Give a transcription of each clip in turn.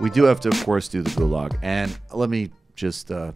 we do have to, of course, do the gulag. And let me just. Uh,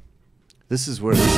this is where this is.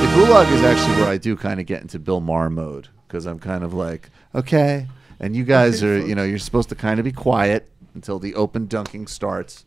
The gulag is actually where I do kind of get into Bill Maher mode because I'm kind of like, okay, and you guys are, you know, you're supposed to kind of be quiet until the open dunking starts,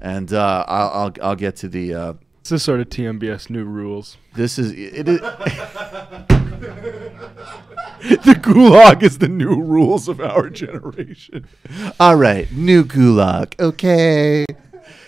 and uh, I'll, I'll I'll get to the. Uh, This is sort of TMBS new rules. this is it. Is, the gulag is the new rules of our generation. All right, new gulag. Okay.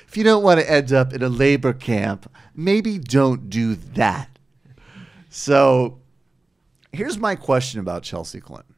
If you don't want to end up in a labor camp, maybe don't do that. So, here's my question about Chelsea Clinton.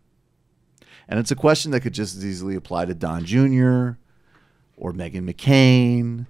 And it's a question that could just as easily apply to Don Jr. or Meghan McCain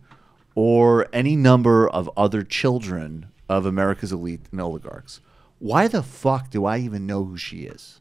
or any number of other children of America's elite and oligarchs. Why the fuck do I even know who she is?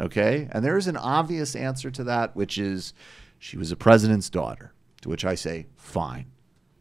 Okay. And there is an obvious answer to that, which is she was a president's daughter, to which I say, fine,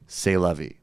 say vie.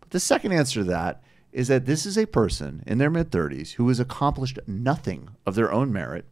But the second answer to that is that this is a person in their mid 30s who has accomplished nothing of their own merit,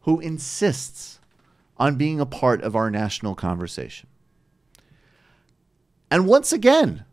who insists on being a part of our national conversation. And once again,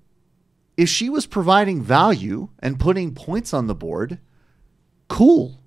if she was providing value and putting points on the board, cool,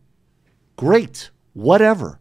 great, whatever.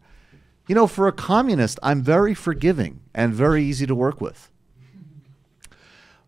You know, for a communist, I'm very forgiving and very easy to work with.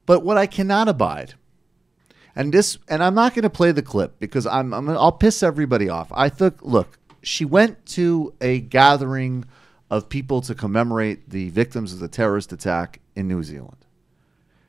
But what I cannot abide, and this, and I'm not going to play the clip because I'm, I'm I'll piss everybody off. I think, look, she went to a gathering of people to commemorate the victims of the terrorist attack in New Zealand.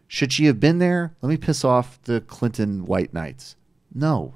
Should she have been there? Let me piss off the Clinton White Knights. No,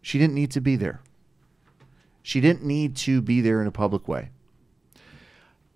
she didn't need to be there. She didn't need to be there in a public way.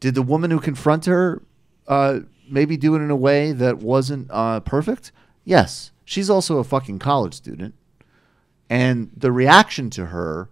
Did the woman who confronted her uh, maybe do it in a way that wasn't uh, perfect? Yes. She's also a fucking college student. And the reaction to her,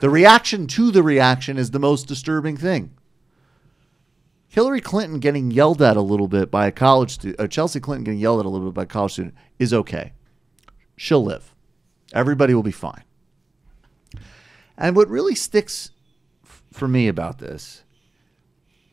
the reaction to the reaction is the most disturbing thing. Hillary Clinton getting yelled at a little bit by a college student, uh, Chelsea Clinton getting yelled at a little bit by a college student is okay. She'll live. Everybody will be fine. And what really sticks for me about this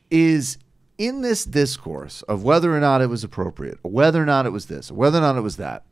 is in this discourse of whether or not it was appropriate, whether or not it was this, whether or not it was that,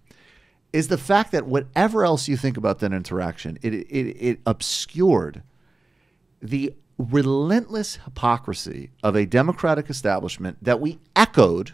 is the fact that whatever else you think about that interaction, it, it, it obscured the relentless hypocrisy of a Democratic establishment that we echoed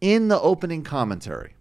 in the opening commentary.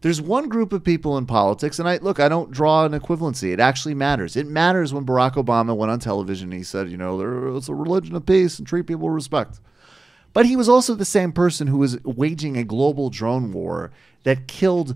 There's one group of people in politics, and I look, I don't draw an equivalency. It actually matters. It matters when Barack Obama went on television and he said, you know, it's a religion of peace and treat people with respect. But he was also the same person who was waging a global drone war that killed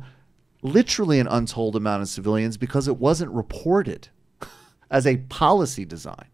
literally an untold amount of civilians because it wasn't reported as a policy design.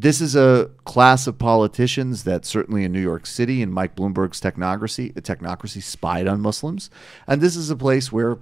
This is a class of politicians that certainly in New York City and Mike Bloomberg's technocracy, the technocracy spied on Muslims. And this is a place where,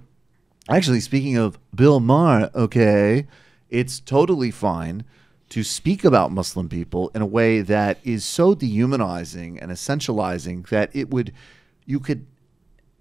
actually, speaking of Bill Maher, okay, it's totally fine to speak about Muslim people in a way that is so dehumanizing and essentializing that it would, you could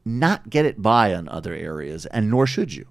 not get it by on other areas, and nor should you.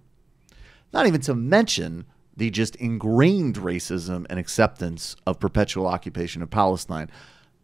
Not even to mention the just ingrained racism and acceptance of perpetual occupation of Palestine.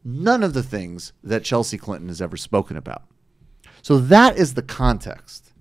None of the things that Chelsea Clinton has ever spoken about. So that is the context.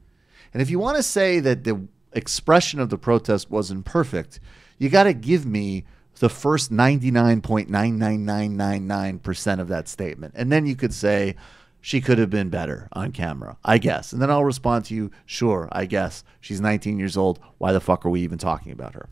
And if you want to say that the expression of the protest wasn't perfect, you got to give me the first 99.99999% of that statement. And then you could say, she could have been better on camera, I guess. And then I'll respond to you, sure, I guess. She's 19 years old. Why the fuck are we even talking about her?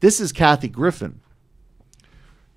This is Kathy Griffin.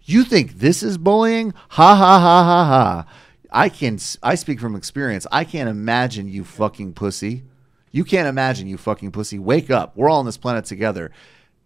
You think this is bullying? Ha ha ha ha ha. I can I speak from experience. I can't imagine you fucking pussy. You can't imagine you fucking pussy. Wake up. We're all on this planet together.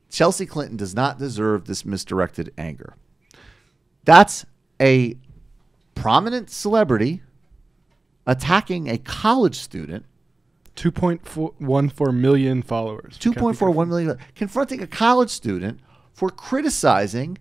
Chelsea Clinton does not deserve this misdirected anger. That's a prominent celebrity attacking a college student 2.14 million followers. Two point four one million, confronting a college student for criticizing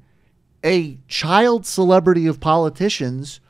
a child celebrity of politicians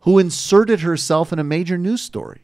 who inserted herself in a major news story.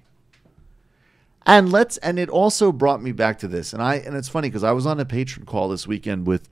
And let's and it also brought me back to this. And I and it's funny because I was on a Patreon call this weekend with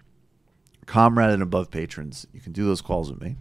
comrade and above patrons. You can do those calls with me.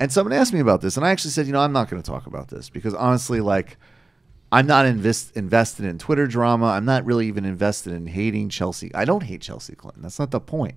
And someone asked me about this, and I actually said, you know, I'm not going to talk about this because honestly, like, I'm not invest, invested in Twitter drama. I'm not really even invested in hating Chelsea. I don't hate Chelsea Clinton. That's not the point.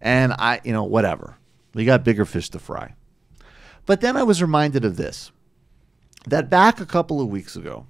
And I, you know, whatever. We got bigger fish to fry. But then I was reminded of this that back a couple of weeks ago,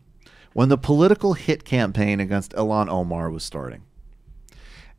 when the political hit campaign against Ilhan Omar was starting,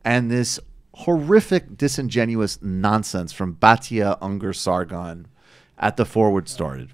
and this horrific, disingenuous nonsense from Batya Ungar-Sargon at the forward started.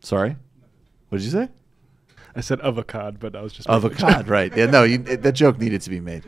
Sorry? What did you say? I said avocado, but I was just Avocado, right? Yeah, no, you, the joke needed to be made.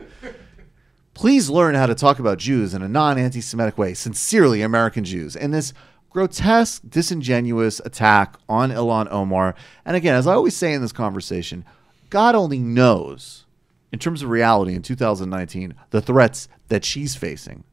Please learn how to talk about Jews in a non-anti-Semitic way. Sincerely, American Jews. And this grotesque, disingenuous attack on Ilhan Omar. And again, as I always say in this conversation, God only knows, in terms of reality in 2019, the threats that she's facing.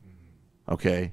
Okay?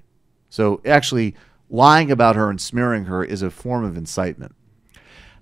So actually, lying about her and smearing her is a form of incitement.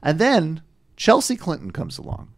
And then Chelsea Clinton comes along.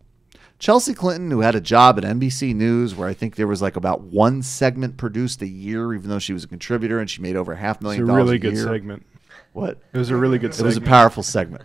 Chelsea Clinton, who had a job at NBC News, where I think there was like about one segment produced a year, even though she was a contributor and she made over half a It's million a dollars really a good year. segment. What? It was a really good It segment. was a powerful segment.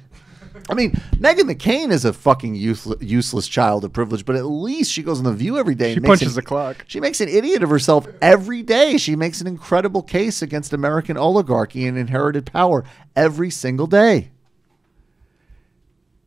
I mean, Meghan McCain is a fucking useless, useless child of privilege, but at least she goes on the View every day. She punches an- the clock. She makes an idiot of herself every day. She makes an incredible case against American oligarchy and inherited power every single day.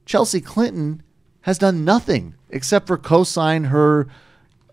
Chelsea Clinton has done nothing except for co-sign her,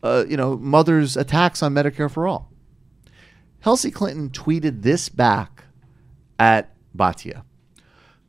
uh, you know, mother's attacks on Medicare for all. Chelsea Clinton tweeted this back at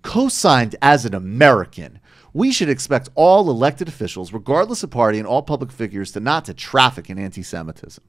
Batya. Co-signed as an American, we should expect all elected officials, regardless of party, and all public figures to not to traffic in anti-Semitism.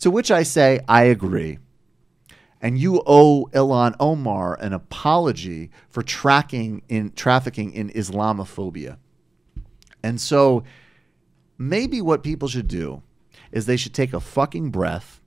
To which I say, I agree. And you owe Ilhan Omar an apology for tracking in trafficking in Islamophobia. And so maybe what people should do is they should take a fucking breath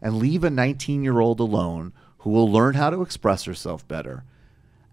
and leave a 19 year old alone who will learn how to express herself better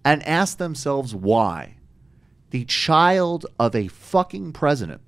and ask themselves why the child of a fucking president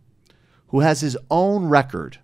who has his own record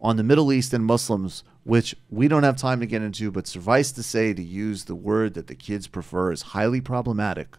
on the Middle East and Muslims, which we don't have time to get into, but suffice to say, to use the word that the kids prefer is highly problematic.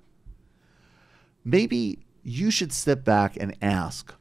Maybe you should step back and ask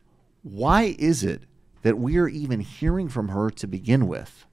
why is it that we are even hearing from her to begin with?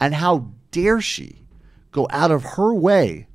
And how dare she go out of her way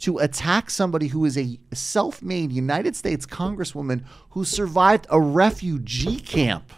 to attack somebody who is a self made United States Congresswoman who survived a refugee camp?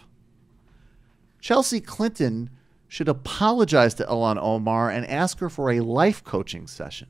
Chelsea Clinton should apologize to Ilhan Omar and ask her for a life coaching session.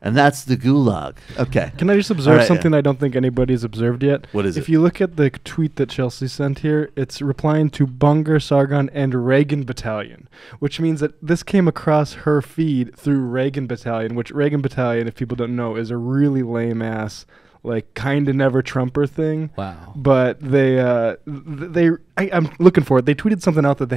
And that's the gulag. Okay. Can I just observe right, something I don't think anybody's observed yet? What is if it? you look at the tweet that Chelsea sent here, it's replying to Bunger, Sargon, and Reagan Battalion, which means that this came across her feed through Reagan Battalion, which Reagan Battalion, if people don't know, is a really lame ass, like kind of never Trumper thing. Wow. But they, uh, they, I, I'm looking for it. They tweeted something out that they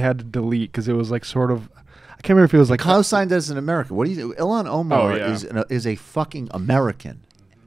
had to delete because it was like sort of, can't remember if it was like Co-signed as an American. What do you? Ilhan Omar Oh, yeah. is an, is a fucking American.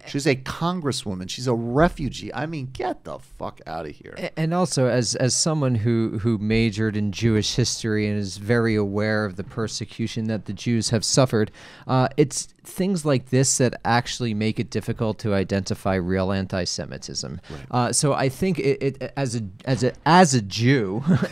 She's a congresswoman. She's a refugee. I mean, get the fuck out of here. And also, as as someone who who majored in Jewish history and is very aware of the persecution that the Jews have suffered, uh, it's things like this that actually make it difficult to identify real anti-Semitism. Uh, so I think it, it as a as a as a Jew,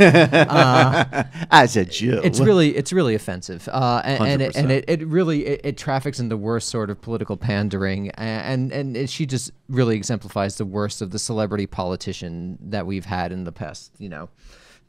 As a Jew, it's really it's really offensive, uh, and, and, it, and it, it really it, it traffics in the worst sort of political pandering, a- and and it, she just really exemplifies the worst of the celebrity politician that we've had in the past, you know,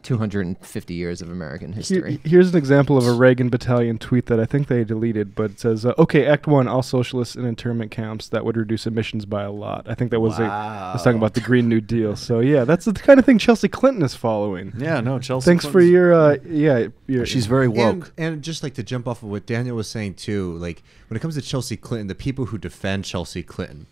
250 years of American Here- history. here's an example of a Reagan Battalion tweet that I think they deleted, but it says, uh, "Okay, Act One: All socialists in internment camps. That would reduce emissions by a lot." I think that was a, I was talking about the Green New Deal. So yeah, that's the kind of thing Chelsea Clinton is following. yeah, no. Chelsea. Thanks for your uh, yeah. Your, She's very woke. And, and just like to jump off of what Daniel was saying too, like when it comes to Chelsea Clinton, the people who defend Chelsea Clinton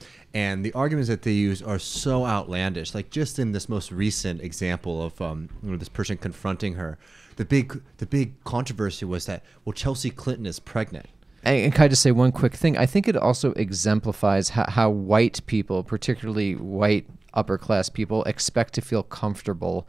and the arguments that they use are so outlandish. Like just in this most recent example of um, you know, this person confronting her, the big the big controversy was that well Chelsea Clinton is pregnant. And, can I just say one quick thing? I think it also exemplifies how, how white people, particularly white upper class people, expect to feel comfortable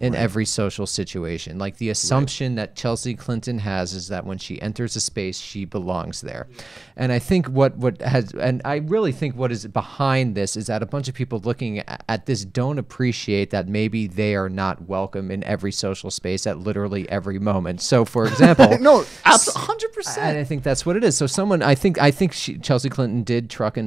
in every social situation. Like the assumption that Chelsea Clinton has is that when she enters a space, she belongs there. And I think what what has and I really think what is behind this is that a bunch of people looking at this don't appreciate that maybe they are not welcome in every social space at literally every moment. So, for example, no, hundred percent. and I think that's what it is. So someone, I think, I think she, Chelsea Clinton did truck in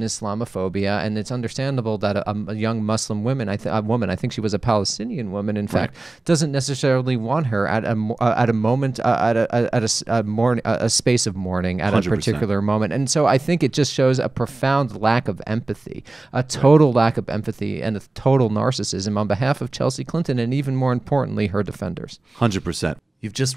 Islamophobia, and it's understandable that a, a young Muslim woman, I th- a woman, I think she was a Palestinian woman, in fact, doesn't necessarily want her at a uh, at a moment, uh, at a at a, s- a morning, a, a space of mourning at a 100%. particular moment, and so I think it just shows a profound lack of empathy, a total lack of empathy, and a total narcissism on behalf of Chelsea Clinton, and even more importantly, her defenders. Hundred percent. You've just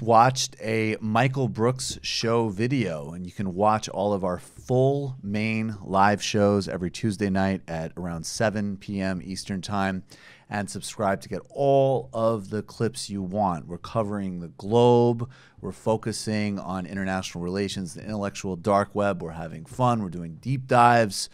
watched a Michael Brooks show video, and you can watch all of our full main live shows every Tuesday night at around 7 p.m. Eastern Time. And subscribe to get all of the clips you want. We're covering the globe. We're focusing on international relations, the intellectual dark web. We're having fun. We're doing deep dives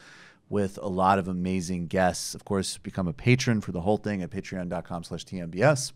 with a lot of amazing guests. Of course, become a patron for the whole thing at patreon.com slash TMBS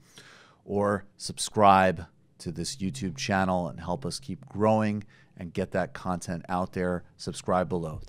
or subscribe to this YouTube channel and help us keep growing and get that content out there. Subscribe below.